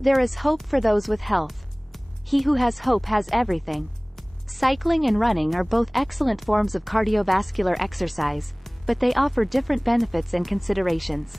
There is hope for those with health. He who has hope has everything. Cycling and running are both excellent forms of cardiovascular exercise, but they offer different benefits and considerations.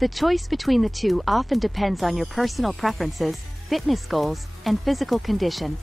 The choice between the two often depends on your personal preferences, fitness goals, and physical condition.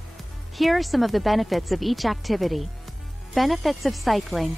Here are some of the benefits of each activity. Benefits of cycling.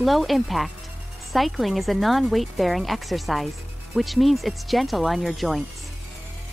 Low impact. Cycling is a non-weight-bearing exercise, which means it's gentle on your joints.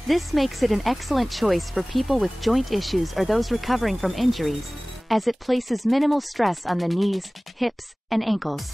This makes it an excellent choice for people with joint issues or those recovering from injuries, as it places minimal stress on the knees, hips, and ankles.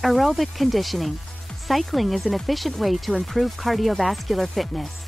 Aerobic conditioning. Cycling is an efficient way to improve cardiovascular fitness.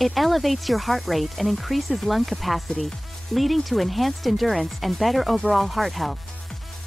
It elevates your heart rate and increases lung capacity, leading to enhanced endurance and better overall heart health.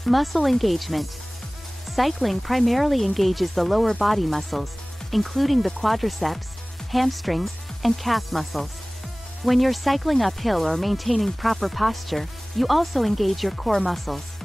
Muscle engagement. Cycling primarily engages the lower body muscles, including the quadriceps, hamstrings, and calf muscles. When you're cycling uphill or maintaining proper posture, you also engage your core muscles.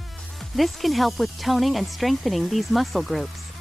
This can help with toning and strengthening these muscle groups.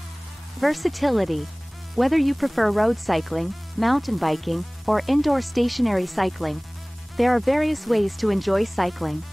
Versatility. Whether you prefer road cycling, mountain biking, or indoor stationary cycling, there are various ways to enjoy cycling.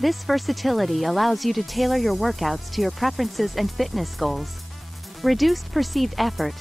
This versatility allows you to tailor your workouts to your preferences and fitness goals. Reduced perceived effort.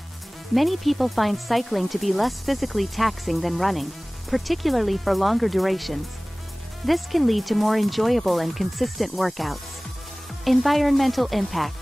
Many people find cycling to be less physically taxing than running, particularly for longer durations. This can lead to more enjoyable and consistent workouts. Environmental impact.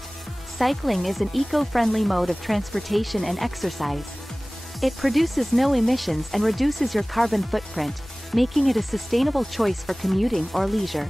Cycling is an eco-friendly mode of transportation and exercise. It produces no emissions and reduces your carbon footprint, making it a sustainable choice for commuting or leisure.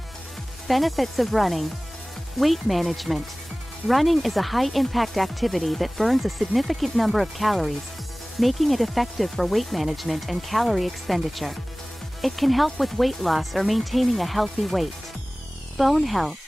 Benefits of running. Weight management. Running is a high-impact activity that burns a significant number of calories, making it effective for weight management and calorie expenditure. It can help with weight loss or maintaining a healthy weight. Bone health.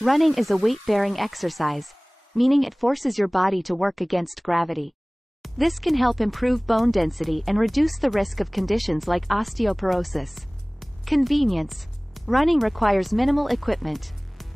Running is a weight-bearing exercise, meaning it forces your body to work against gravity. This can help improve bone density and reduce the risk of conditions like osteoporosis. Convenience. Running requires minimal equipment,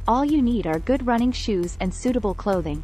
all you need are good running shoes and suitable clothing.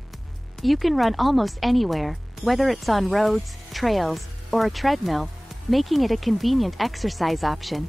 You can run almost anywhere, whether it's on roads, trails, or a treadmill, making it a convenient exercise option.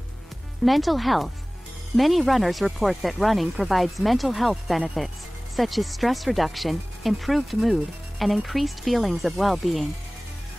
Mental health. Many runners report that running provides mental health benefits, such as stress reduction, improved mood, and increased feelings of well-being.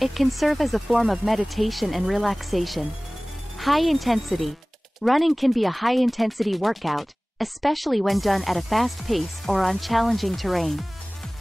It can serve as a form of meditation and relaxation. High intensity. Running can be a high-intensity workout, especially when done at a fast pace or on challenging terrain.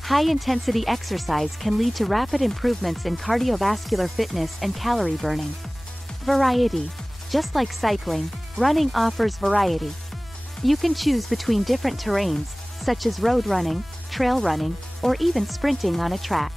High-intensity exercise can lead to rapid improvements in cardiovascular fitness and calorie burning. Variety. Just like cycling, running offers variety. You can choose between different terrains, such as road running, trail running, or even sprinting on a track.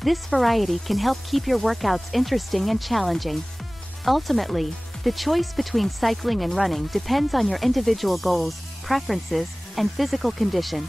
This variety can help keep your workouts interesting and challenging. Ultimately, the choice between cycling and running depends on your individual goals, preferences, and physical condition.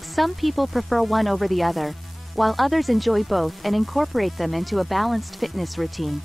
Some people prefer one over the other, while others enjoy both and incorporate them into a balanced fitness routine.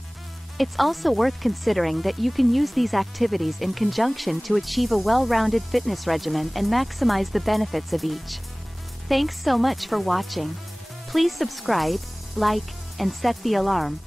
It's also worth considering that you can use these activities in conjunction to achieve a well-rounded fitness regimen and maximize the benefits of each. Thanks so much for watching. Please subscribe, like, and set the alarm.